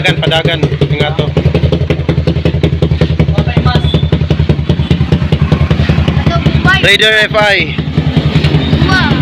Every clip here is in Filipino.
padagan, padagan. Ingat to. Ito, Bombay. Raider FI. Wow.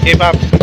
Okay, Paps.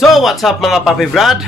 So, what's up mga Papi Brad?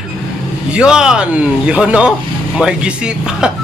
Yon! Yon no? May gisi pa.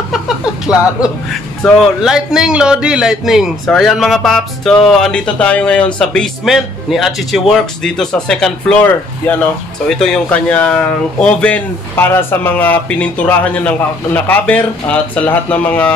Klaro. So, lightning, Lodi, lightning. So, ayan mga paps. So, andito tayo ngayon sa basement ni Achichi Works dito sa second floor. Yan no? So, ito yung kanyang oven para sa mga pininturahan niya ng na cover at sa lahat ng mga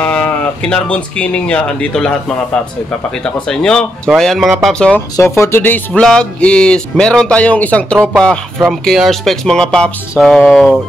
kinarbon skinning niya, andito lahat mga paps. So, ipapakita ko sa inyo. So, ayan mga paps oh. So, for today's vlog is meron tayong isang tropa from KR Specs mga paps. So,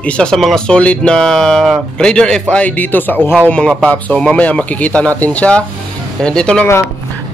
isa sa mga solid na Raider FI dito sa Uhaw mga paps. So, mamaya makikita natin siya. And ito na nga,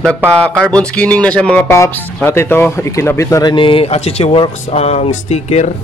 nagpa-carbon skinning na siya mga paps. At ito, ikinabit na rin ni Achichi Works ang sticker.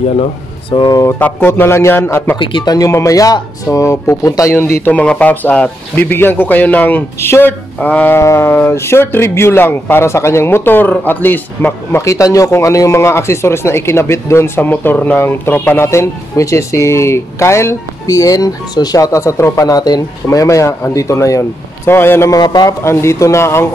Yan o. So, top coat na lang yan at makikita nyo mamaya. So, pupunta yun dito mga paps at bibigyan ko kayo ng short ah, short review lang para sa kanyang motor. At least, mak- makita nyo kung ano yung mga accessories na ikinabit doon sa motor ng tropa natin which is si Kyle PN. So, shout out sa tropa natin. So, maya maya, andito na yon. So, ayan na mga pap, andito na ang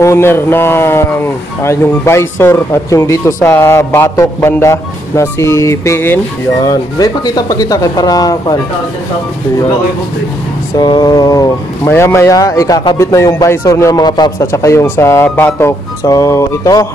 owner ng ah, yung visor at yung dito sa batok banda na si PN. Yan. May pakita pakita kay para kan. So, maya-maya ikakabit na yung visor niya mga paps at saka yung sa batok. So, ito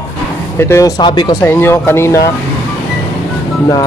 ito yung sabi ko sa inyo kanina na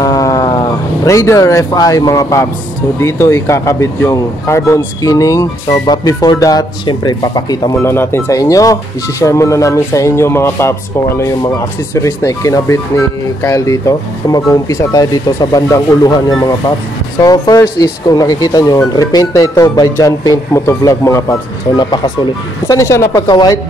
Raider FI mga paps. So dito ikakabit yung carbon skinning. So but before that, syempre papakita muna natin sa inyo. I-share muna namin sa inyo mga paps kung ano yung mga accessories na ikinabit ni Kyle dito. So mag-uumpisa tayo dito sa bandang uluhan niya mga paps. So first is kung nakikita nyo, repaint na ito by John Paint Motovlog mga paps. So napakasulit. Saan siya napagka-white?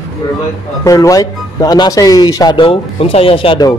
Pearl white. Na nasa shadow. Unsa yung shadow?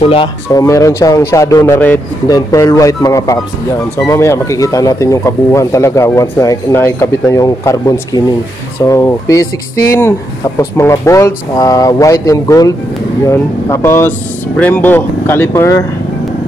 Pula. So, meron siyang shadow na red and then pearl white mga paps. Yan. So, mamaya makikita natin yung kabuuan talaga once na naikabit na yung carbon skinning. So, PS16, tapos mga bolts, ah, white and gold. Yan. Tapos, Brembo caliper.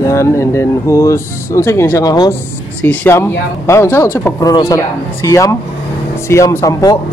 Yan. And then hose. Unsa kini siya nga hose? Si Siam. Ah, unsa unsa pag-pronounce? Siam. Siam. Siam sampo.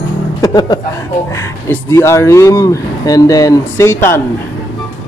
SDR rim and then Satan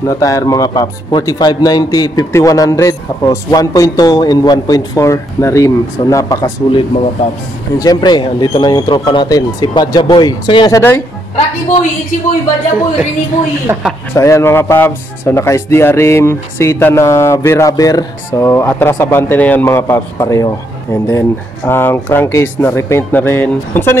na tire mga paps. 4590 5100 tapos 1.2 and 1.4 na rim. So napakasulit mga paps. And syempre andito na yung tropa natin si Padja Boy. So yan siya day Rocky boy, Itchy boy, Badya boy, Rini boy. so ayan mga paps. So naka SDR rim Satan na V-rubber so atras abante na yan mga paps pareho. And then, ang crankcase na repaint na rin. Unsa ni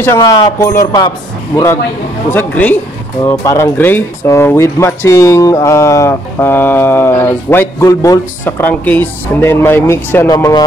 siya nga color paps? Murag, unsa gray? So, parang gray. So, with matching uh, uh, white gold bolts sa crankcase. And then, may mix siya ng mga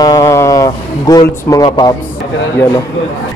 golds, mga paps. Yan, no?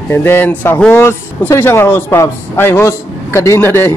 And then, sa hose. Unsa ni siya nga hose, paps? Ay, hose. Kadena day.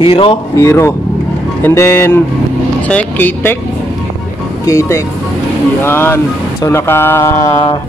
Hero? Hero. And then, sa K-Tech. K-Tech. Yan. So, naka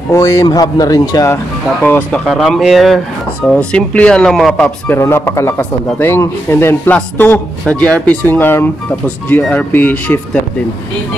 OEM hub na rin siya. Tapos, naka ram air. So, simple yan lang mga paps. Pero napakalakas ng dating. And then, plus 2 na GRP swing arm. Tapos, GRP shifter din.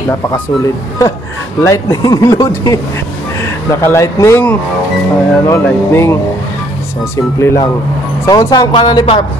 Napakasulit. lightning loading. naka lightning. Ayan o, lightning. So, simple lang. So, unsa ang kuha ni Paps?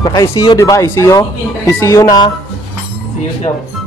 Naka-ECU, di ba? ECU? ECU na.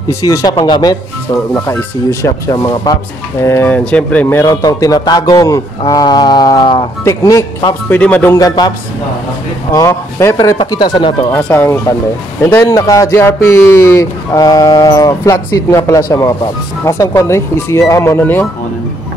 ECU shop ang gamit. So, naka-ECU shop siya mga paps. And, syempre, meron tong tinatagong ah, technique. Paps, pwede madunggan, paps? Oh, pero, pero ipakita sa nato. Asang panday. And then, naka-GRP ah, flat seat nga pala siya mga paps. Asang konri? ECU, ah, mo na niyo?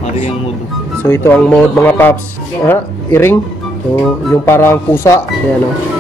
Ari ang mood. So, ito ang mode mga paps. Ah, iring. So, yung parang pusa. Ayan, oh.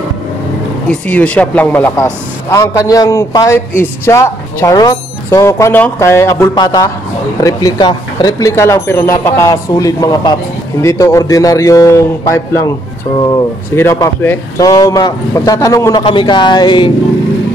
ECU shop lang malakas. Ang kanyang pipe is cha, charot. So, ano, kay Abulpata, replica. Replica lang pero napaka-sulit mga paps. Hindi to ordinaryong pipe lang. So, sige daw paps eh. So, ma magtatanong muna kami kay...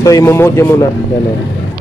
So, imumod niya muna. Yan eh.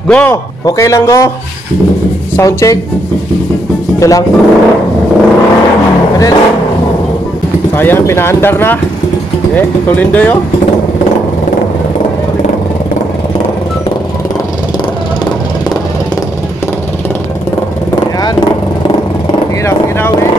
Go! Okay lang go? Sound check? Okay lang? Kadel? So, ayan, pinaandar na. Eh, tulindoy oh. Ayan. Sige daw, sige daw eh.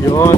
Yun.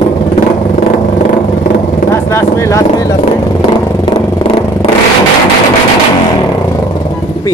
Last, last way, last way, last way.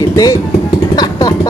Piti.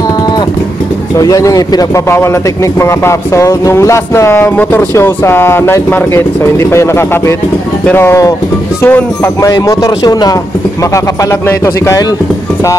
so yan yung ipinagbabawal na technique mga paps. So nung last na motor show sa night market, so hindi pa yan nakakabit. Pero soon, pag may motor show na, makakapalag na ito si Kyle sa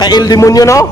kay El Demonyo, no?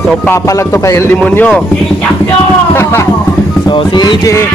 So papalag to kay El Demonyo. so si AJ,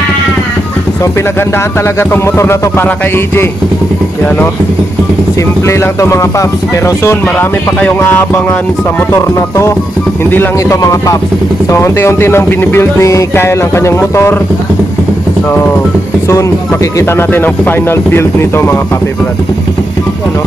So pinaghandaan talaga tong motor na to para kay AJ. Yan no. Simple lang to mga paps. Pero soon marami pa kayong aabangan sa motor na to. Hindi lang ito mga paps. So unti-unti nang binibuild ni Kyle ang kanyang motor. So soon makikita natin ang final build nito mga papi brad. Ano?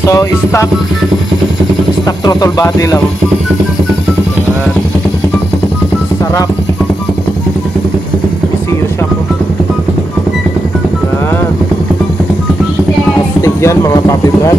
So stock stock throttle body lang. Yan. Sarap. Astig yan mga papi brad.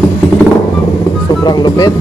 Sobrang lupit.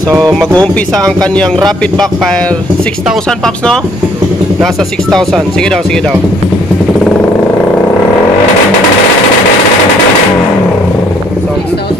So mag-uumpisa ang kanyang rapid backfire 6,000 paps no? Nasa 6,000. Sige daw, sige daw. So,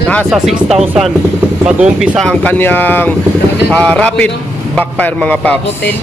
nasa 6,000. Mag-uumpisa ang kanyang ah, rapid backfire mga. Hotel.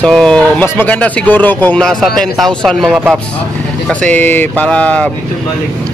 So, mas maganda siguro kung nasa 10,000 mga paps. Kasi para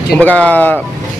kumbaga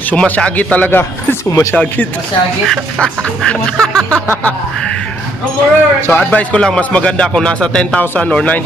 sumasyagit talaga. sumasyagit. Masagit. Masagit. Rumor. So advice ko lang mas maganda kung nasa 10,000 or 9,000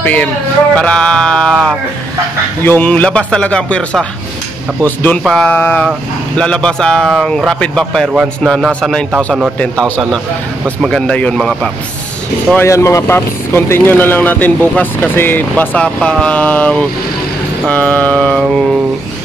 RPM para yung labas talaga ang puwersa. Tapos doon pa lalabas ang rapid backfire once na nasa 9,000 or 10,000 na. Mas maganda yun mga paps. So ayan mga paps, continue na lang natin bukas kasi basa pa ang ang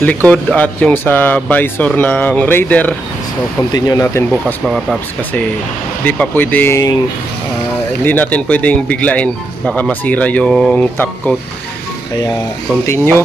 likod at yung sa visor ng Raider. So continue natin bukas mga paps kasi di pa pwedeng ah, hindi natin pwedeng biglain baka masira yung top coat. Kaya continue.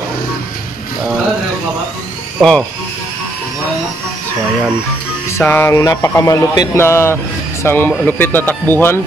Ah, oh. So ayan. Isang napakamalupit na isang lupit na takbuhan.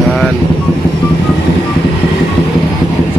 Yan.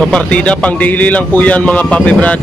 So partida pang daily lang po yan mga papi brad.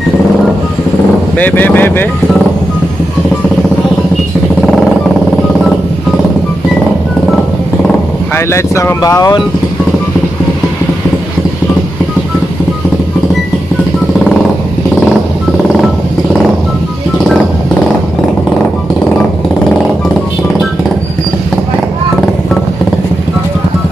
Be be. Highlights lang ang baon.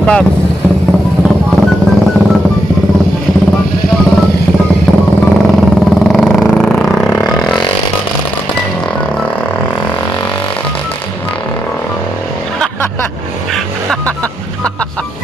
Paps.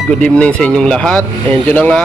Good evening sa inyong lahat. And yun na nga,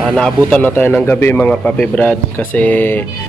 ah, naabutan na tayo ng gabi mga papi brad kasi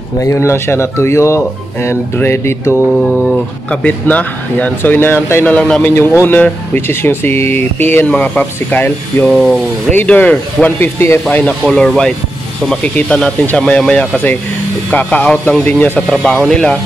ngayon lang siya natuyo and ready to kabit na. Yan. So inaantay na lang namin yung owner which is yung si PN mga paps, si Kyle. Yung Raider 150 Fi na color white. So makikita natin siya maya maya kasi kaka-out lang din niya sa trabaho nila.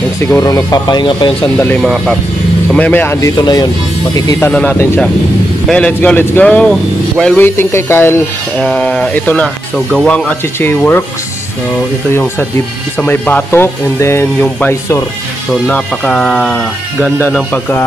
And siguro nagpapahinga pa yung sandali mga paps. So maya maya andito na yun. Makikita na natin siya. Okay, let's go, let's go. While waiting kay Kyle, ah, ito na. So gawang achiche works. So ito yung sa dib, sa may batok and then yung visor. So napaka ganda ng pagka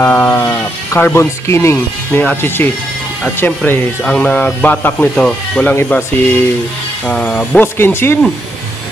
carbon skinning ni achiche. At syempre, ang nagbatak nito, walang iba si ah, Boss Kenshin.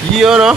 Yun, no?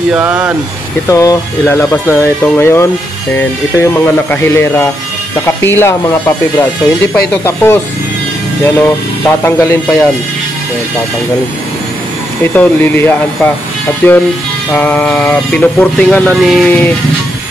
Yan. Ito, ilalabas na ito ngayon. And ito yung mga nakahilera. Nakapila mga Papi Brad. So, hindi pa ito tapos. Yan o. Tatanggalin pa yan. Yan, tatanggalin. Ito, lilihaan pa. At yun, ah, pinupurtingan na ni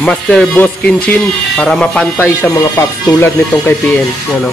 Master Boss Kinchin para mapantay sa mga paps tulad nitong kay PN. Yan o.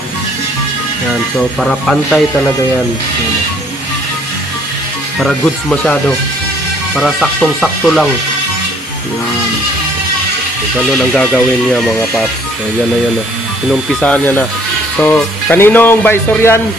Yan. So, para pantay talaga yan. Yan o. Para goods masyado. Para saktong-sakto lang. Yan. So, ganun ang gagawin niya mga paps. So, yan na yan na. Sinumpisahan niya na. So, kaninong visor yan?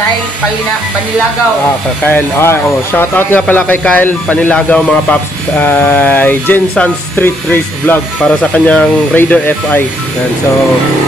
Tay, palina, panilagaw. Ah, kay Kyle. Ah, oh, shout out nga pala kay Kyle Panilagaw mga paps. Kay Jensan Street Race Vlog para sa kanyang Raider FI. Yan. So,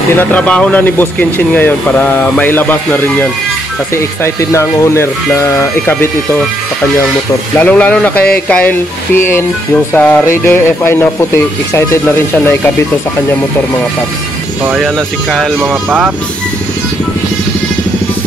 tinatrabaho na ni Boss Kenshin ngayon para mailabas na rin yan. Kasi excited na ang owner na ikabit ito sa kanyang motor. Lalong-lalo na kay Kyle PN, yung sa Raider FI na puti, excited na rin siya na ikabit ito sa kanyang motor mga paps. So, ayan na si Kyle mga paps.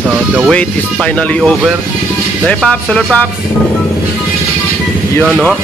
So, the wait is finally over. Say, Paps! Salud, Paps! Yun, no?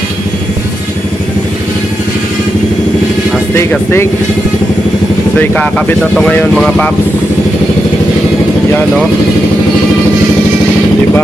Astig, astig. So, ikakabit na to ngayon, mga Paps. Yan, no? Diba?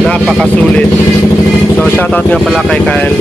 Napakasulit. So, shoutout nga pala kay Kyle.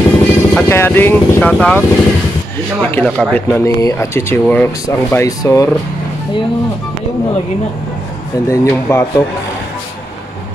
At kay Ading, shoutout. Kinakabit na ni Achichi Works ang visor. Ayun, ayun na lagi na. And then yung batok.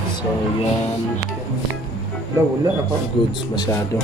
So, yan. Wala, wala ako. Goods masyado.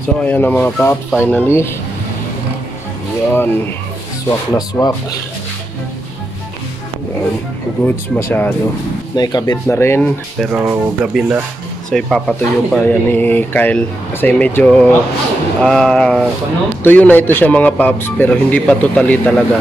So, ayan na mga pop. Finally. Yan. Swak na swak. Yan. Goods masyado. Naikabit na rin. Pero gabi na. So, ipapatuyo pa yan ni Kyle. Kasi medyo ah tuyo na ito siya mga pops. Pero hindi pa totally talaga.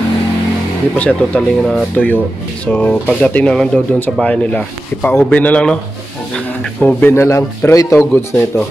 Hindi pa siya totally na tuyo. So, pagdating na lang daw doon sa bahay nila, ipa-oven na lang, no? Oven na lang. Pero ito, goods na ito.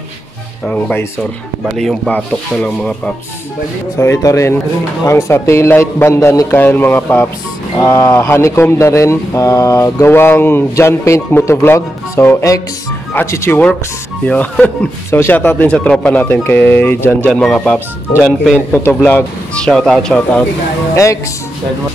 Ang visor. Bali yung batok na lang mga paps. So, ito rin. Ang sa taillight banda ni Kyle mga paps. ah honeycomb na rin. ah, gawang John Paint Motovlog. So, X Achichi Works. Yun. so, shoutout din sa tropa natin kay Jan Jan mga paps. Jan Paint Motovlog. Shoutout, shoutout. X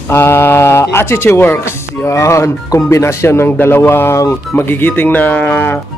Ah, Achichi Works. Yan. Kombinasyon ng dalawang magigiting na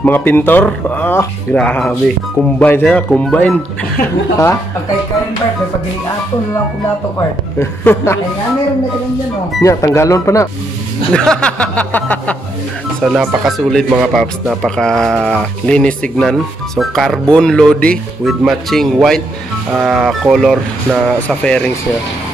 mga pintor. Ah, grabe. Combine siya, combine. ha? Karen Park, may pagaling ato, lang ko na to. Ay nga, meron na ganun dyan, oh. Nya, tanggalon pa na. so napakasulit mga paps, napaka linis tignan. So carbon lodi with matching white ah, color na sa fairings niya.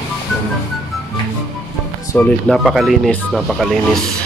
Solid, napakalinis, napakalinis.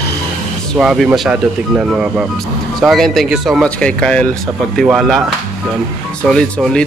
Swabe masyado tignan mga paps. So again, thank you so much kay Kyle sa pagtiwala. Yan. Solid, solid.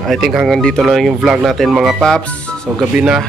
I think hanggang dito lang yung vlog natin mga paps. So gabi na.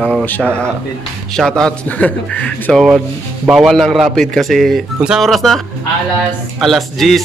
So shout, shout out. so bawal lang rapid kasi unsa oras na? Alas. Alas 10.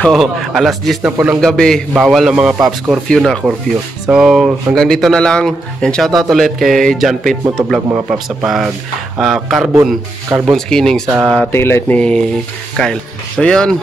So alas 10 na po ng gabi, bawal na mga paps curfew na curfew. So hanggang dito na lang. And shout out ulit kay John Paint Motovlog mga paps sa pag ah, carbon carbon skinning sa taillight ni Kyle. So yun.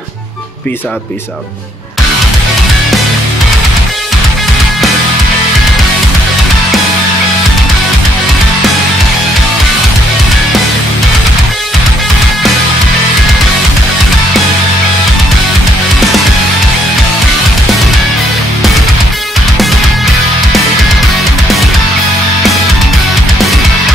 Peace out, peace out.